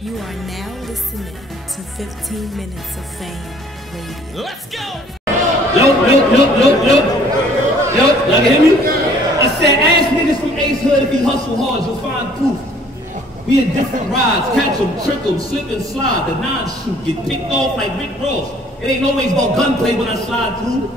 You are now listening to 15 Minutes of Fame Radio. Let's go! Yo, yo, yo, yo, yo. Yo, y'all can hear me? I said, ask niggas from Ace Hood if he hustle hard, you'll find proof. We in different rides, catch 'em, trick 'em, slip and slide, the non-shoot, get picked off like Rick Ross. It ain't always about gunplay when I slide through.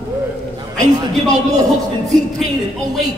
I used to give out more hooks than T-Pain in 08.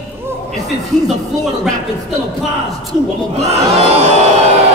And since he's a Florida rapper, it still applies too. I'm a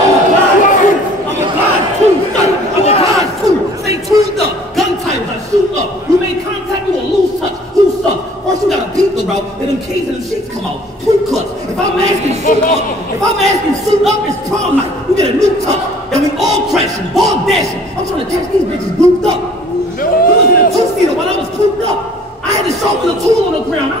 I'm obliged too. I'm obliged too. son. I'm obliged too. Stay tuned up. Gun titles, I shoot up. You make contact, you will lose touch. Who sucks? First you gotta peep the route, then them K's and them sheets come out. Two cuts. If I'm asking suit up, if I'm asking suit up, it's prom night. We get a new touch. Then we all crashing, all dashing. I'm trying to catch these bitches grouped up. You was in a two-seater while I was cooped up. I had to sharpen a tool on the ground. I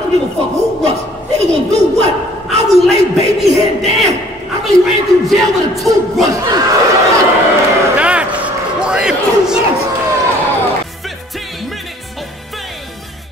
don't give a fuck who rush. Nigga gonna do what? I will lay baby head down. I really ran through jail with a toothbrush.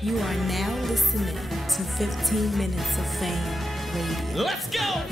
You are now listening to 15 Minutes of Fame Radio. Let's go!